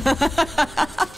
Denied! First blood! First blood!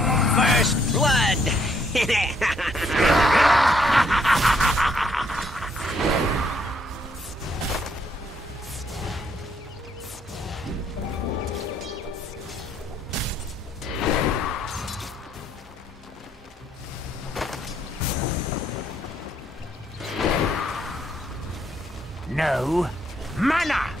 No mana!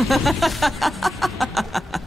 Double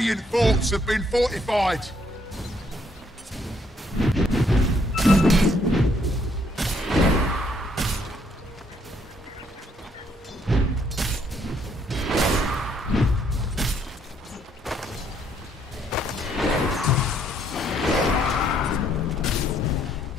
Radiant forts have been fortified.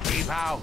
Keep out!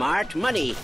Smart money.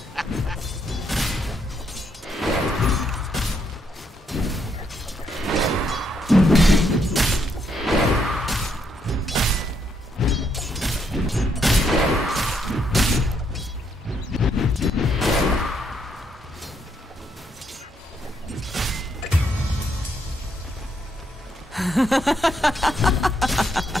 Denied. Oh boy! Finders keepers.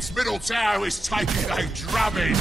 Its middle tower is taking a drubbing!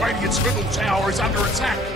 Radiant's middle tower is under attack!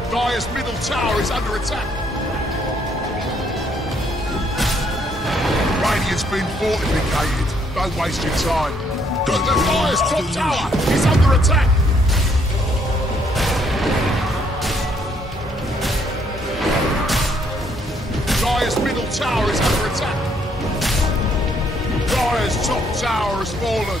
Dire's top tower has fallen.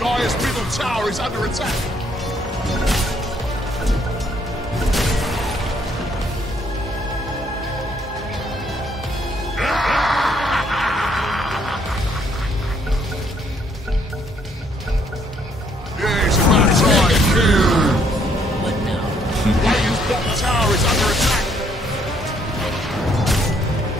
Dire's middle tower is under attack.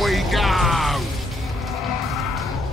We go.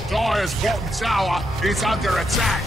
Dire's bottom tower is under attack.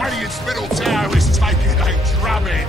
Radiant's middle tower is taking a drubbing.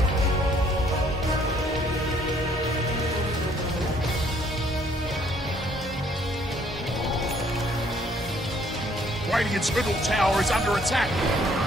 Radiant's middle tower is under attack.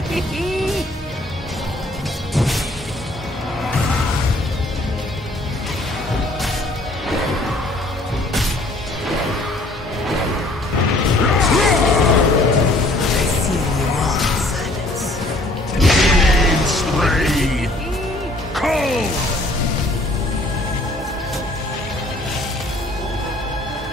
Tchau.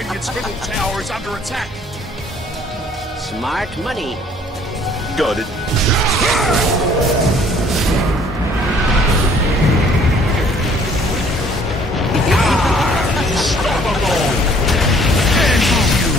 Radiant's middle tower is under attack! Smart money. Got it. Unstoppable! Handle you!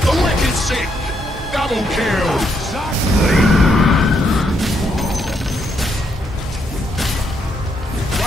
The wicked sick! Double kill!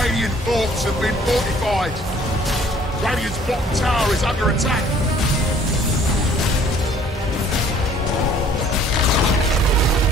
Radiant forts have been fortified! Bottom tower is under attack!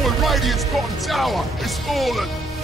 Well, Radiant's bottom tower is fallen!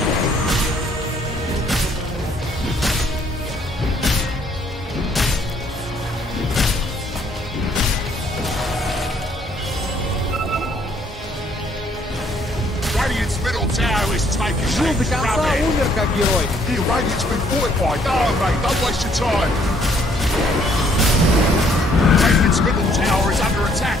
Tower is under attack.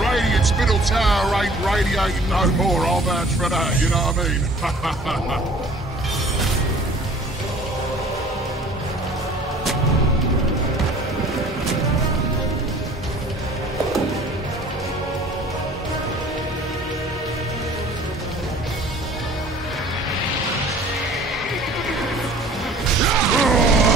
Radiant's middle tower ain't radiating no more. I'll vouch for that, you know what I mean?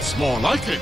That's more like it.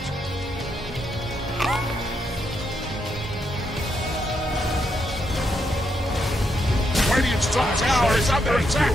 Radiant's top tower is under attack.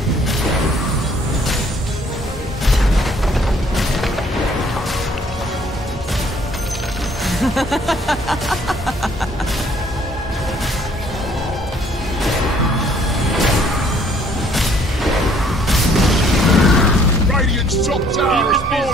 Radiant's top tower is fallen.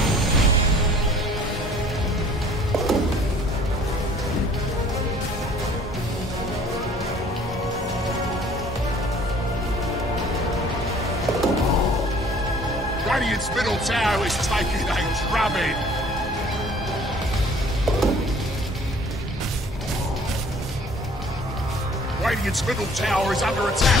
Radiant's middle tower is under attack.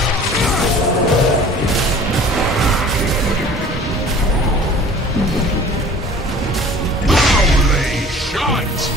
Holy shite!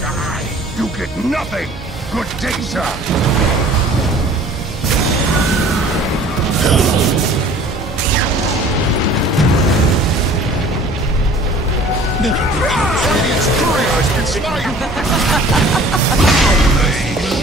Die! You get nothing! Good day, sir! Radiant's courier has been!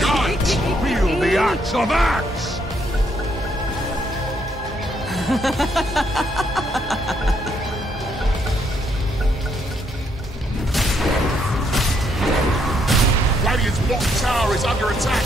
Wield the axe of axe! Radiant's bottom tower is under attack.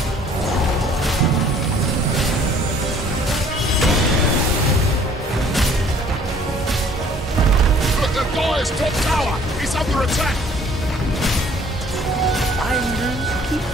Look, the Dire's top tower is under attack.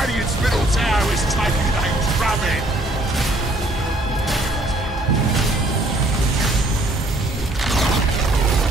Radiant's middle tower is taking a drubbing!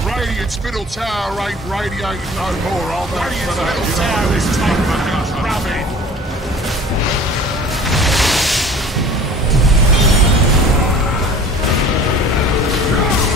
Radiant's middle tower ain't radiating no more, I'll Radiant's middle tower is taking a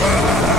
drubbing!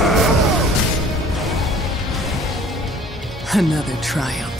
Another triumph.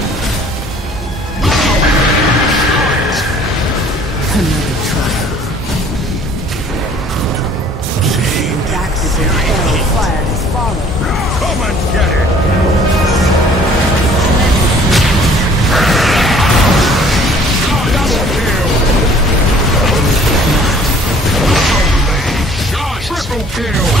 Kill!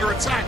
Under attack.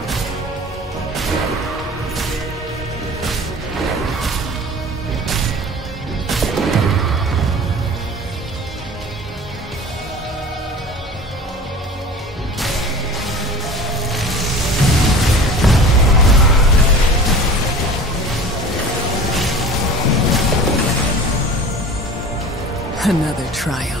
Another triumph.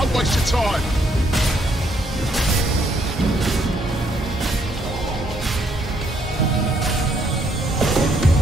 Don't waste your time.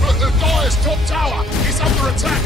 Look, the Dire's top tower is under attack.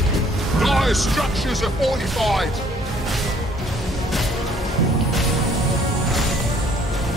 Dire's structures are fortified.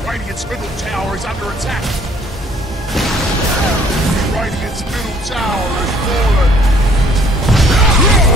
Radiant's middle tower is under attack. Radiant's middle tower has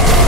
fallen.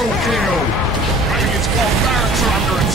Triple kill! Radiant's bottom barracks are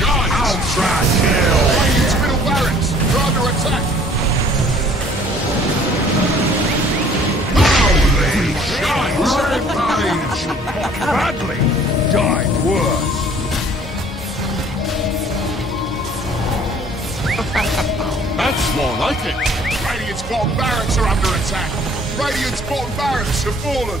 barracks have fallen.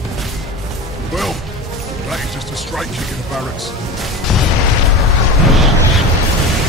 Well, that is just a straight kick in the barracks.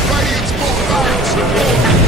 Radiant's bottom barracks have fallen.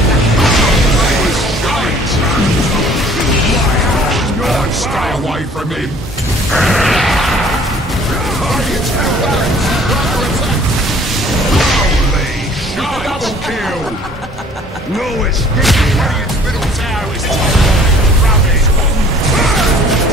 Stay away from him. Radiant's middle barracks under attack. Holy shot! Double kill! Escape! Radiant's middle tower is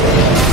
top. Rubbish.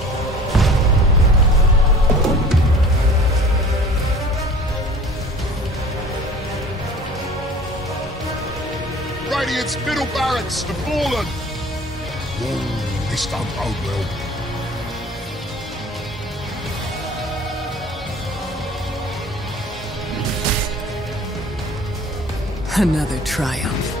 Another triumph.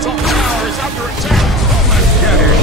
Tower is under attack! Get it!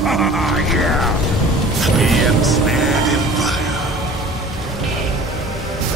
Yeah! The ensnared Empire.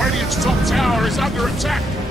Radiant's top tower is under attack.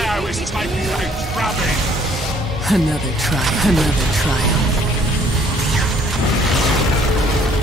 Radiant's middle tower is taking a drubbing. Another triumph. Another triumph.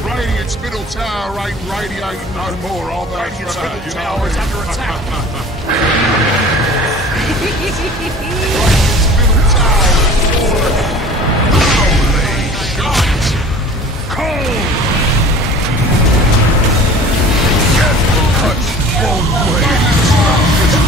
Radiant's middle tower ain't radiating no more, are they? Radiant's You middle know tower what is I under attack. Radiant's middle tower is falling. Holy shit! Cold! Get touch one way.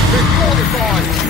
Been fortified.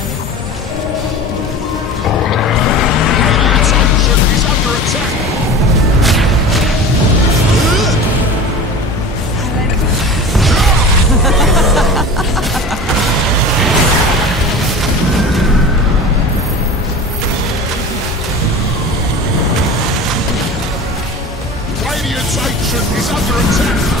Radiant's ancient is under attack.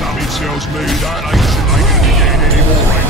Something tells me that I, be getting any more.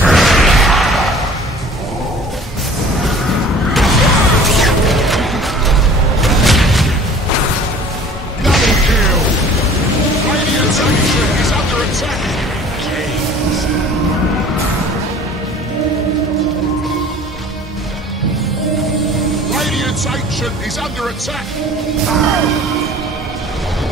Double